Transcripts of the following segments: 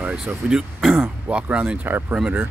All right, so if we do walk around the entire perimeter,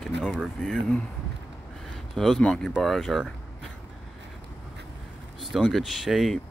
get an overview. So those monkey bars are still in good shape.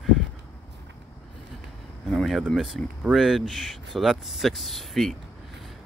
And then we have the missing bridge. So that's six feet.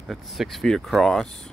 That's six feet across.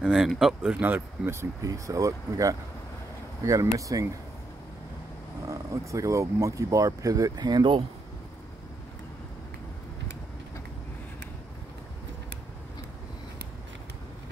And then, oh, there's another missing piece. So look, we got, we got a missing, looks like a little monkey bar pivot handle.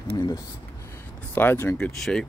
I mean, this, the sides are in good shape.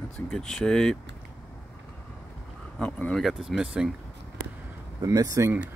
That's in good shape. Oh, and then we got this missing, the missing,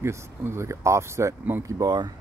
I guess looks like an offset monkey bar.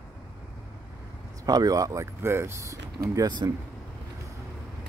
It's probably a lot like this. I'm guessing,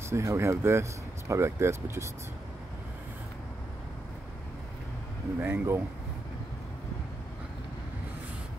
see how we have this? It's probably like this, but just an angle.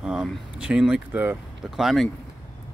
Um, chain link, the, the climbing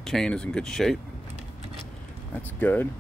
chain is in good shape. That's good.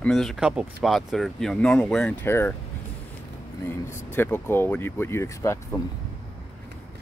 I mean, there's a couple spots that are, you know, normal wear and tear. I mean, just typical what you what you'd expect from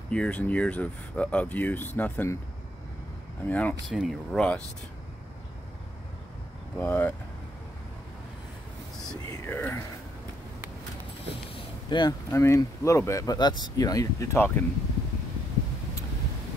years and years of uh, of use. Nothing. I mean, I don't see any rust, but let's see here. Yeah, I mean, a little bit, but that's you know, you're, you're talking.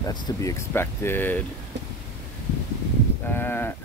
That's to be expected. That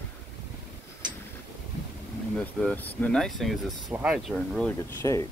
the, the, the nice thing is the slides are in really good shape.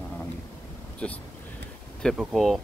Um, just typical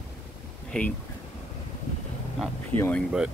paint, not peeling, but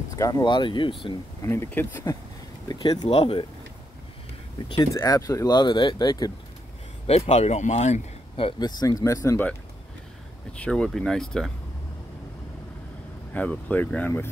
it's gotten a lot of use. And I mean, the kids, the kids love it. The kids absolutely love it. They, they could, they probably don't mind that this thing's missing, but it sure would be nice to have a playground with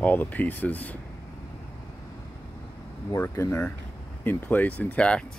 all the pieces working or in place intact.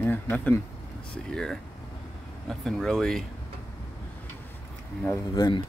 Yeah nothing let's see here. Nothing really other than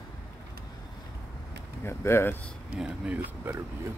you got this. Yeah maybe this is a better view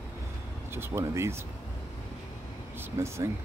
just one of these just missing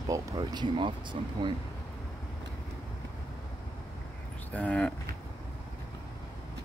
The bolt probably came off at some point there's that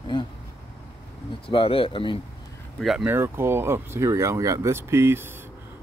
yeah that's about it I mean we got Miracle. Oh, so here we go. We got this piece,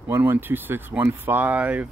112615.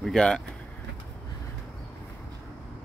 We got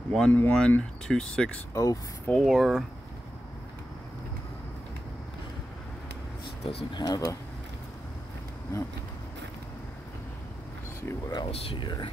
112604. This doesn't have a, no. Let's see what else here.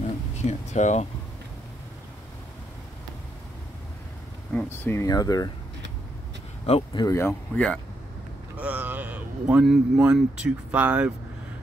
No, can't tell. I don't see any other. Oh, here we go. We got uh, one, one, two, five,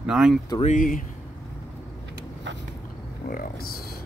nine, three. What else?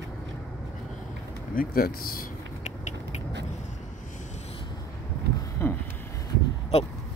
I think that's.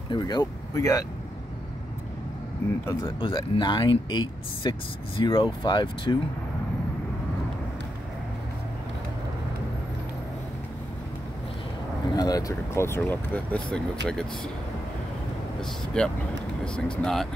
Oh, here we go. We got. what was that nine eight six zero five two? now that I took a closer look, this thing looks like it's, this, yep, this thing's not,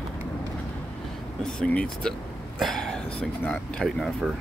this thing needs to, this thing's not tight enough or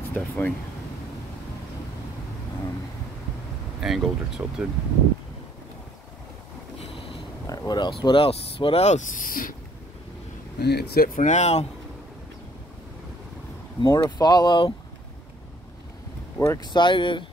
it's definitely um, angled or tilted. All right, what else, what else, what else? That's it for now. More to follow. We're excited.